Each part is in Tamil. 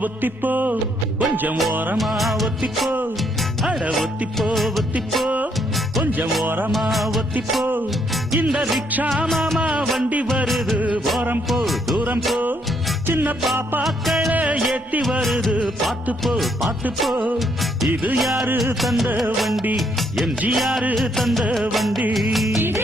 ஒத்திப்போ கொஞ்சம் ஓரமா ஒத்திப்போ. அட ஒத்திப்போ ஒத்திப்போ கொஞ்சம் ஓரமா ஒத்திப்போ. இந்த ரிக்ஷா மாமா வண்டி வருது ஓரம் போ தூரம் போ. சின்ன பாப்பாக்களை ஏத்தி வருது பார்த்து போ பார்த்து போ. இது யாரு தந்த வண்டி? எம்ஜிஆர் தந்த வண்டி.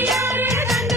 யாரு தந்த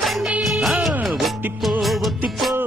வண்டி. ஆ, ஒத்திப்போ ஒத்திப்போ.